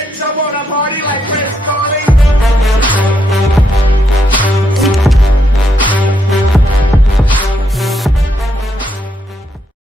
Bitch, I wanna party like Chris